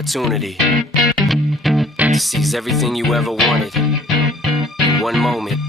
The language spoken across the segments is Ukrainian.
opportunity to seize everything you ever wanted in one moment.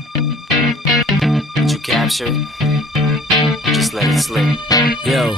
Did you capture it? Just let it slip. Yo.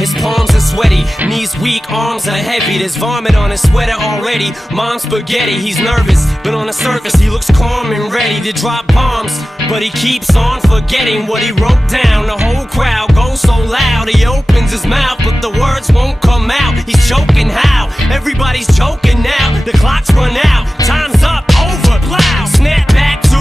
His palms are sweaty, knees weak, arms are heavy. There's vomit on his sweater already. Mom's spaghetti, he's nervous, but on the surface he looks calm and ready to drop bombs. But he keeps on forgetting what he wrote down. The whole crowd goes so loud, he opens his mouth, but the words won't come out. He's choking how? Everybody's choking now. The clock's run out, time's up, over, loud. Snap back to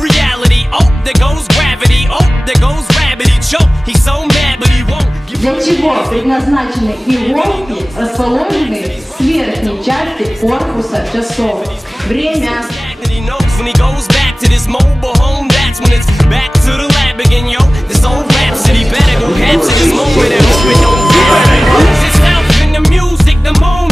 reality. Oh, there goes gravity. Oh, there goes rabbit. He choke. He's so mad, but he won't. give для чего предназначены иголки, расположенные в верхней части корпуса часов. Время. stagnant, he knows when he goes back to this mobile home. That's when it's back to the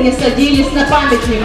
птицы не садились на памятник.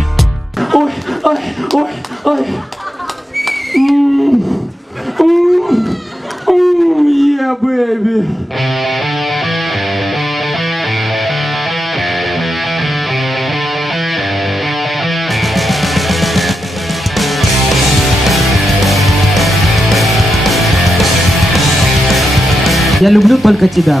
Я люблю только тебя.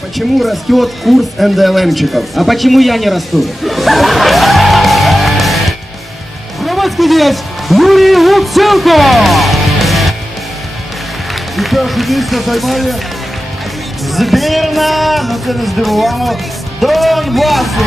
Почему растет курс НДЛМчиков? А почему я не расту? Громадский здесь Юрий Луценко! Місце займає збірна, ну це не здивувало, Донбасу.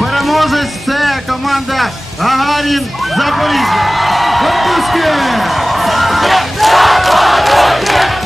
Переможець це команда Гагарін Запоріжжя. Отпуски!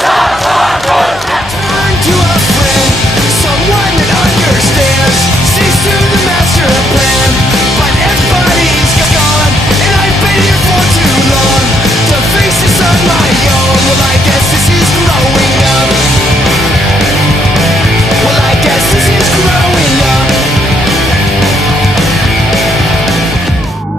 Turn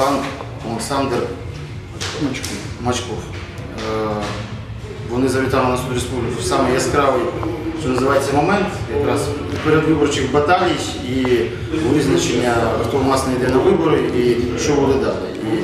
пан Олександр Мачков. Е, Вони завітали на суд республіки в саме яскравий, що називається момент, якраз передвиборчих баталій і визначення, хто власне йде на вибори і що буде далі. І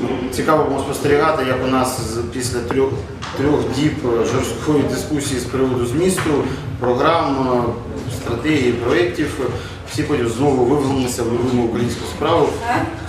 ну, цікаво було спостерігати, як у нас після трьох, трьох діб е, жорсткої дискусії з приводу змісту, програм, е, стратегії, проєктів, всі потім знову вивернулися в українську справу,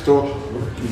хто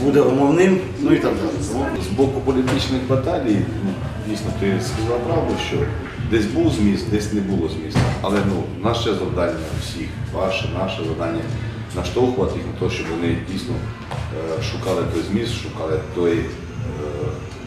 буде умовним, ну і так далі. З боку політичних баталій, ну, дійсно, ти сказав правду, що десь був зміст, десь не було змісту. Але ну, наше завдання всіх, ваше, наше завдання наштовхувати їх на те, щоб вони дійсно е, шукали той зміст, шукали той, е,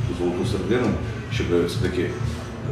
ту золоту середину, щоб все-таки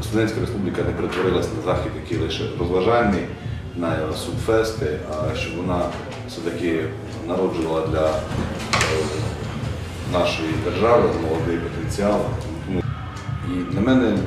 студентська республіка не перетворилась на захід, який лише розважальний, на субфести, а щоб вона все-таки народжувала для е, нашої держави, молодий потенціал. І для мене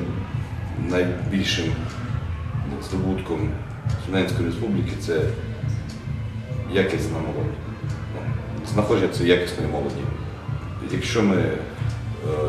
найбільшим здобутком Студентської республіки це якісна молодь. Ну, Знаходження цієї якісної молоді. Якщо ми е,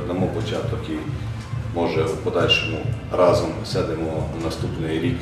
дамо початок і може в подальшому разом сядемо на наступний рік,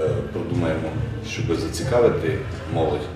е, продумаємо, щоб зацікавити молодь,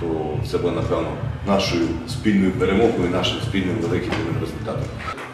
то це буде, напевно, нашою спільною перемогою, нашим спільним великим результатом.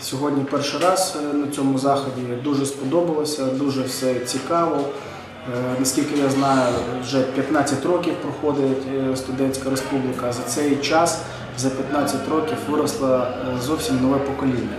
Сьогодні перший раз е, на цьому заході дуже сподобалося, дуже все цікаво. Е, Наскільки я знаю, вже 15 років проходить е, студентська республіка. За цей час, за 15 років, виросло зовсім нове покоління.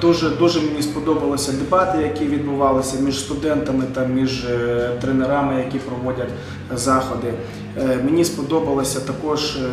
Дуже дуже мені сподобалися дебати, які відбувалися між студентами та між е, тренерами, які проводять заходи. Е, Мені сподобалося також, е,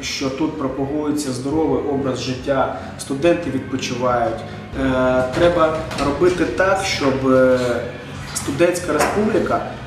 що тут пропагується здоровий образ життя. Студенти відпочивають. Е, Треба робити так, щоб е, студентська республіка е,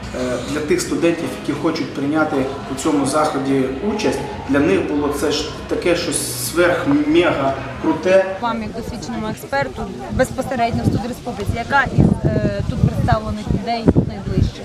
для тих студентів, які хочуть прийняти у цьому заході участь, для них було це ж таке щось сверх-мега круте. Вам, як досвідченому експерту, безпосередньо в студреспубліці, яка із е, тут представлених людей найближча?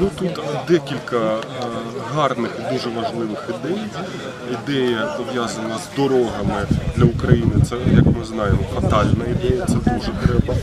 Ну тут декілька е, гарних і дуже важливих ідей. Ідея пов'язана з дорогами для України. Це як ми знаємо, фатальна ідея. Це дуже треба.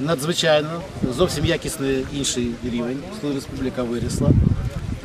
надзвичайно зовсім якісний інший рівень. Республіка вирісла.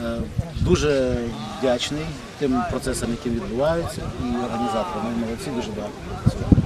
Е, Дуже вдячний тим процесам, які відбуваються, і організаторам Ми молодці дуже багато.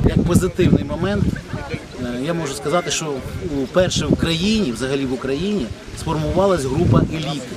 Як позитивний момент, е, я можу сказати, що вперше в країні, взагалі в Україні, сформувалась група еліти.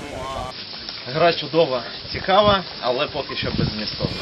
Гра чудова, цікава, але поки що беззмістовна.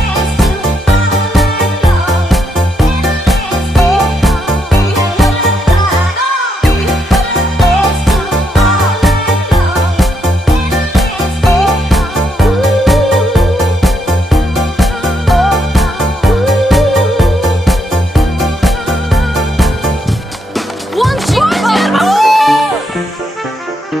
Don't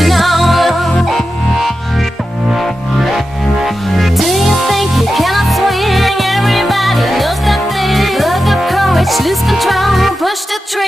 you know?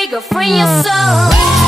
Trigger, free your mm. soul.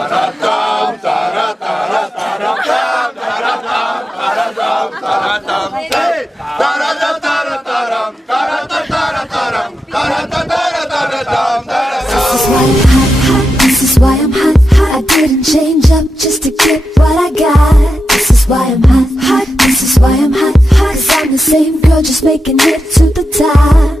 Change up just to get what I got. This is why I'm hot, hot. This is why I'm hot, hot Cause I'm the same girl, just making it to the top.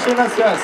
Вышли на связь.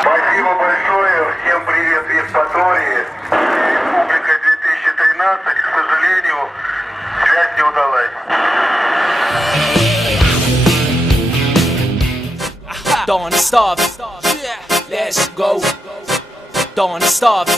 Спасибо большое. Всем привет из Патории. Республика 2013. К сожалению, связь не удалась. Don't stop. Let's go. Don't stop.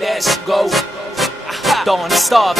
Let's go. Don't stop.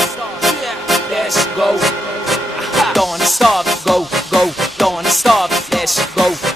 Let's go. Don't stop. Go, go. Don't stop. Let's go.